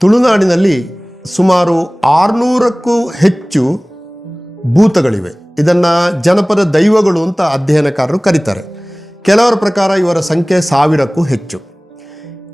ತುಳುನಾಡಿನಲ್ಲಿ ಸುಮಾರು ಆರುನೂರಕ್ಕೂ ಹೆಚ್ಚು ಭೂತಗಳಿವೆ. ಇದನ್ನು ಜನಪದ ದೈವಗಳು ಅಂತ ಅಧ್ಯಯನಕಾರರು ಕರೀತಾರೆ. ಕೆಲವರ ಪ್ರಕಾರ ಇವರ ಸಂಖ್ಯೆ ಸಾವಿರಕ್ಕೂ ಹೆಚ್ಚು.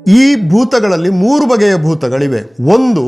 ಈ ಭೂತಗಳಲ್ಲಿ ಮೂರು ಬಗೆಯ ಭೂತಗಳಿವೆ. ಒಂದು,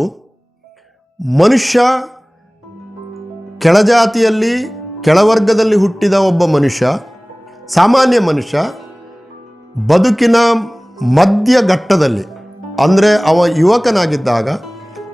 ಮನುಷ್ಯ ಕೆಳಜಾತಿಯಲ್ಲಿ, ಕೆಳವರ್ಗದಲ್ಲಿ ಹುಟ್ಟಿದ ಒಬ್ಬ ಮನುಷ್ಯ, ಸಾಮಾನ್ಯ ಮನುಷ್ಯ, ಬದುಕಿನ ಮಧ್ಯಘಟ್ಟದಲ್ಲಿ. ಅಂದರೆ ಅವ ಯುವಕನಾಗಿದ್ದಾಗ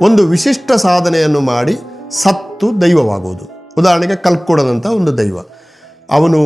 ಒಂದು ವಿಶಿಷ್ಟ ಸಾಧನೆಯನ್ನು ಮಾಡಿ ಸತ್ತು ದೈವವಾಗುವುದು. ಉದಾಹರಣೆಗೆ ಕಲ್ಕೊಡದಂಥ ಒಂದು ದೈವ. ಅವನು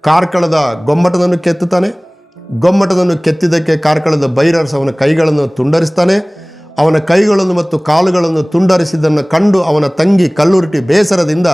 ಕಾರ್ಕಳದ ಗೊಮ್ಮಟದನ್ನು ಕೆತ್ತುತ್ತಾನೆ. ಗೊಮ್ಮಟದನ್ನು ಕೆತ್ತಿದ್ದಕ್ಕೆ ಕಾರ್ಕಳದ ಬೈರರ್ಸ್ ಅವನ ಕೈಗಳನ್ನು ತುಂಡರಿಸ್ತಾನೆ. ಅವನ ಕೈಗಳನ್ನು ಮತ್ತು ಕಾಲುಗಳನ್ನು ತುಂಡರಿಸಿದ್ದನ್ನು ಕಂಡು ಅವನ ತಂಗಿ ಕಲ್ಲುರುಟಿ ಬೇಸರದಿಂದ,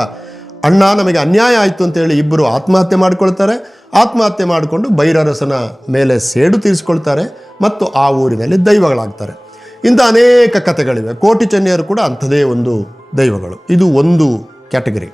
ಅಣ್ಣ, ನಮಗೆ ಅನ್ಯಾಯ ಆಯಿತು ಅಂತೇಳಿ ಇಬ್ಬರು ಆತ್ಮಹತ್ಯೆ ಮಾಡಿಕೊಳ್ತಾರೆ. ಆತ್ಮಹತ್ಯೆ ಮಾಡಿಕೊಂಡು ಬೈರರಸನ ಮೇಲೆ ಸೇಡು ತೀರಿಸ್ಕೊಳ್ತಾರೆ. ಮತ್ತು ಆ ಊರಿನಲ್ಲಿ ದೈವಗಳಾಗ್ತಾರೆ. ಇಂಥ ಅನೇಕ ಕಥೆಗಳಿವೆ. ಕೋಟಿ ಚೆನ್ನಿಯರು ಕೂಡ ಅಂಥದೇ ಒಂದು ದೈವಗಳು. ಇದು ಒಂದು ಕ್ಯಾಟಗರಿ.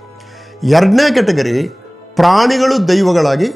ಎರಡನೇ ಕ್ಯಾಟಗರಿ ಪ್ರಾಣಿಗಳು ದೈವಗಳಾಗಿ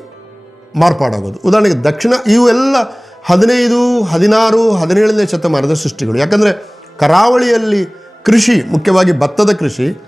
ಮಾರ್ಪಾಡಾಗೋದು. ಉದಾಹರಣೆಗೆ ದಕ್ಷಿಣ ಇವೆಲ್ಲ ಹದಿನೈದು, ಹದಿನಾರು, ಹದಿನೇಳನೇ ಶತಮಾನದ ಸೃಷ್ಟಿಗಳು. ಯಾಕಂದರೆ ಕರಾವಳಿಯಲ್ಲಿ ಕೃಷಿ, ಮುಖ್ಯವಾಗಿ ಭತ್ತದ ಕೃಷಿ,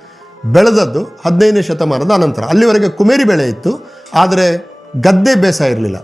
ಬೆಳೆದದ್ದು ಹದಿನೈದನೇ ಶತಮಾನದ ಅನಂತರ. ಅಲ್ಲಿವರೆಗೆ ಕುಮೇರಿ ಬೆಳೆ ಇತ್ತು, ಆದರೆ ಗದ್ದೆ ಬೇಸಾಯ ಇರಲಿಲ್ಲ.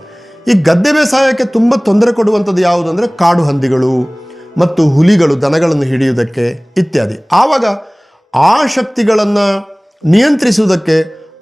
ಈ ಗದ್ದೆ ಬೇಸಾಯಕ್ಕೆ ತುಂಬ ತೊಂದರೆ ಕೊಡುವಂಥದ್ದು ಯಾವುದು ಅಂದರೆ ಕಾಡು ಹಂದಿಗಳು ಮತ್ತು ಹುಲಿಗಳು, ದನಗಳನ್ನು ಹಿಡಿಯುವುದಕ್ಕೆ ಇತ್ಯಾದಿ. ಆವಾಗ ಆ ಶಕ್ತಿಗಳನ್ನು ನಿಯಂತ್ರಿಸುವುದಕ್ಕೆ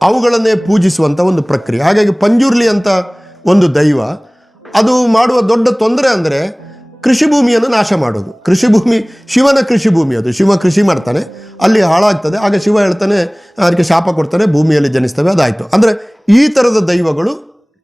ಅವುಗಳನ್ನೇ ಪೂಜಿಸುವಂಥ ಒಂದು ಪ್ರಕ್ರಿಯೆ. ಹಾಗಾಗಿ ಪಂಜುರ್ಲಿ ಅಂತ ಒಂದು ದೈವ, ಅದು ಮಾಡುವ ದೊಡ್ಡ ತೊಂದರೆ ಅಂದರೆ ಕೃಷಿ ಭೂಮಿಯನ್ನು ನಾಶ ಮಾಡೋದು. ಕೃಷಿ ಭೂಮಿ, ಶಿವನ ಕೃಷಿ ಭೂಮಿ ಅದು. ಶಿವ ಕೃಷಿ ಮಾಡ್ತಾನೆ, ಅಲ್ಲಿ ಹಾಳಾಗ್ತದೆ. ಆಗ ಶಿವ ಹೇಳ್ತಾನೆ, ಅದಕ್ಕೆ ಶಾಪ ಕೊಡ್ತಾನೆ, ಭೂಮಿಯಲ್ಲಿ ಜನಿಸ್ತವೆ, ಅದಾಯಿತು. ಅಂದರೆ ಈ ಥರದ ದೈವಗಳು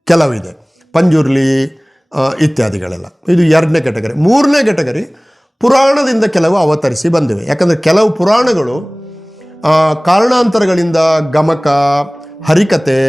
ಕೆಲವಿದೆ. ಪಂಜುರ್ಲಿ ಇತ್ಯಾದಿಗಳೆಲ್ಲ. ಇದು ಎರಡನೇ ಕೆಟಗರಿ ಮೂರನೇ ಕೆಟಗರಿ ಪುರಾಣದಿಂದ ಕೆಲವು ಅವತರಿಸಿ ಬಂದಿವೆ. ಯಾಕಂದರೆ ಕೆಲವು ಪುರಾಣಗಳು ಕಾರಣಾಂತರಗಳಿಂದ ಗಮಕ, ಹರಿಕತೆ,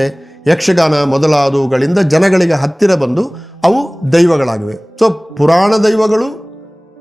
ಯಕ್ಷಗಾನ ಮೊದಲಾದವುಗಳಿಂದ ಜನಗಳಿಗೆ ಹತ್ತಿರ ಬಂದು ಅವು ದೈವಗಳಾಗಿವೆ. ಸೊ ಪುರಾಣ ದೈವಗಳು,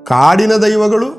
ಕಾಡಿನ ದೈವಗಳು,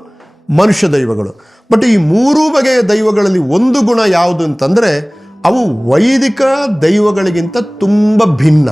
ಮನುಷ್ಯ ದೈವಗಳು. ಬಟ್ ಈ ಮೂರೂ ಬಗೆಯ ದೈವಗಳಲ್ಲಿ ಒಂದು ಗುಣ ಯಾವುದು ಅಂತಂದರೆ, ಅವು ವೈದಿಕ ದೈವಗಳಿಗಿಂತ ತುಂಬ ಭಿನ್ನ.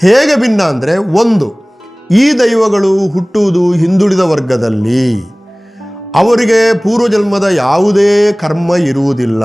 ಹೇಗೆ ಭಿನ್ನ ಅಂದರೆ ಒಂದು, ಈ ದೈವಗಳು ಹುಟ್ಟುವುದು ಹಿಂದುಳಿದ ವರ್ಗದಲ್ಲಿ. ಅವರಿಗೆ ಪೂರ್ವಜನ್ಮದ ಯಾವುದೇ ಕರ್ಮ ಇರುವುದಿಲ್ಲ.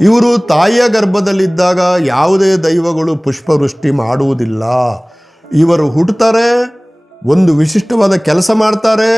ಇವರು ತಾಯಿಯ ಗರ್ಭದಲ್ಲಿದ್ದಾಗ ಯಾವುದೇ ದೈವಗಳು ಪುಷ್ಪವೃಷ್ಟಿ ಮಾಡುವುದಿಲ್ಲ. ಇವರು ಹುಟ್ಟುತ್ತಾರೆ, ಒಂದು ವಿಶಿಷ್ಟವಾದ ಕೆಲಸ ಮಾಡ್ತಾರೆ,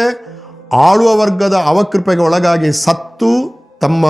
ಆಳುವ ವರ್ಗದ ಅವಕೃಪೆಗೆ ಒಳಗಾಗಿ ಸತ್ತು ತಮ್ಮ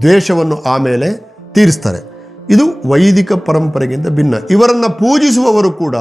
ದ್ವೇಷವನ್ನು ಆಮೇಲೆ ತೀರಿಸ್ತಾರೆ. ಇದು ವೈದಿಕ ಪರಂಪರೆಗಿಂತ ಭಿನ್ನ. ಇವರನ್ನು ಪೂಜಿಸುವವರು ಕೂಡ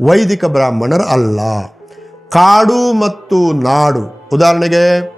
ವೈದಿಕ ಬ್ರಾಹ್ಮಣರು ಅಲ್ಲ. ಕಾಡು ಮತ್ತು ನಾಡು. ಉದಾಹರಣೆಗೆ,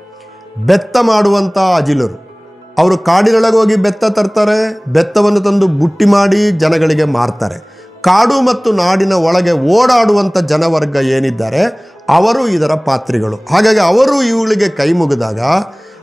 ಬೆತ್ತ ಮಾಡುವಂಥ ಅಜಿಲರು. ಅವರು ಕಾಡಿನೊಳಗೆ ಹೋಗಿ ಬೆತ್ತ ತರ್ತಾರೆ, ಬೆತ್ತವನ್ನು ತಂದು ಬುಟ್ಟಿ ಮಾಡಿ ಜನಗಳಿಗೆ ಮಾರ್ತಾರೆ. ಕಾಡು ಮತ್ತು ನಾಡಿನ ಒಳಗೆ ಓಡಾಡುವಂಥ ಜನವರ್ಗ ಏನಿದ್ದಾರೆ, ಅವರು ಇದರ ಪಾತ್ರಿಗಳು. ಹಾಗಾಗಿ ಅವರು ಇವುಗಳಿಗೆ ಕೈ ಮುಗಿದಾಗ,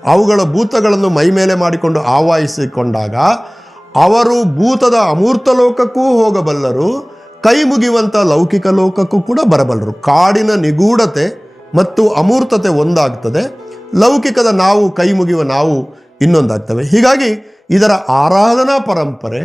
ಅವುಗಳ ಭೂತಗಳನ್ನು ಮೈಮೇಲೆ ಮಾಡಿಕೊಂಡು ಆವಾಹಿಸಿಕೊಂಡಾಗ ಅವರು ಭೂತದ ಅಮೂರ್ತ ಲೋಕಕ್ಕೂ ಹೋಗಬಲ್ಲರು ಕೈ ಮುಗಿಯುವಂಥ ಲೌಕಿಕ ಲೋಕಕ್ಕೂ ಕೂಡ ಬರಬಲ್ಲರು. ಕಾಡಿನ ನಿಗೂಢತೆ ಮತ್ತು ಅಮೂರ್ತತೆ ಒಂದಾಗ್ತದೆ. ಲೌಕಿಕದ ನಾವು ಕೈ ಮುಗಿಯುವ ನಾವು ಇನ್ನೊಂದಾಗ್ತವೆ. ಹೀಗಾಗಿ ಇದರ ಆರಾಧನಾ ಪರಂಪರೆ,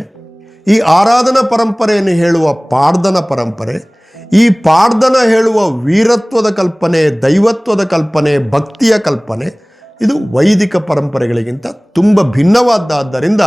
ಈ ಆರಾಧನಾ ಪರಂಪರೆಯನ್ನು ಹೇಳುವ ಪಾರ್ಧನ ಪರಂಪರೆ, ಈ ಪಾರ್ಧನ ಹೇಳುವ ವೀರತ್ವದ ಕಲ್ಪನೆ, ದೈವತ್ವದ ಕಲ್ಪನೆ, ಭಕ್ತಿಯ ಕಲ್ಪನೆ, ಇದು ವೈದಿಕ ಪರಂಪರೆಗಳಿಗಿಂತ ತುಂಬ ಭಿನ್ನವಾದ್ದರಿಂದ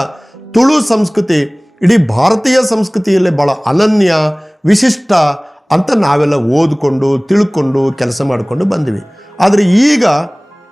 ತುಳು ಸಂಸ್ಕೃತಿ, ಇಡೀ ಭಾರತೀಯ ಸಂಸ್ಕೃತಿಯಲ್ಲೇ ಭಾಳ ಅನನ್ಯ, ವಿಶಿಷ್ಟ ಅಂತ ನಾವೆಲ್ಲ ಓದಿಕೊಂಡು, ತಿಳ್ಕೊಂಡು ಕೆಲಸ ಮಾಡಿಕೊಂಡು ಬಂದ್ವಿ. ಆದರೆ ಈಗ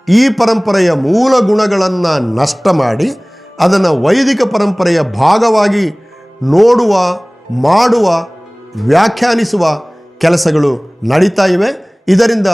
ಈ ಪರಂಪರೆಯ ಮೂಲ ಗುಣಗಳನ್ನು ನಷ್ಟ ಮಾಡಿ, ಅದನ್ನು ವೈದಿಕ ಪರಂಪರೆಯ ಭಾಗವಾಗಿ ನೋಡುವ, ಮಾಡುವ, ವ್ಯಾಖ್ಯಾನಿಸುವ ಕೆಲಸಗಳು ನಡೀತಾ ಇವೆ. ಇದರಿಂದ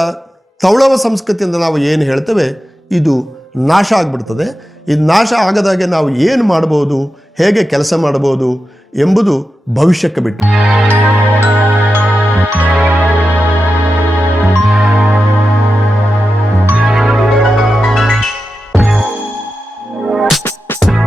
ತೌಳವ ಸಂಸ್ಕೃತಿಯಿಂದ ನಾವು ಏನು ಹೇಳ್ತೇವೆ, ಇದು ನಾಶ ಆಗಿಬಿಡ್ತದೆ. ಇದು ನಾಶ ಆಗದಾಗೆ ನಾವು ಏನು ಮಾಡ್ಬೋದು ಹೇಗೆ ಕೆಲಸ ಮಾಡ್ಬೋದು ಎಂಬುದು ಭವಿಷ್ಯಕ್ಕೆ ಬಿಟ್ಟು.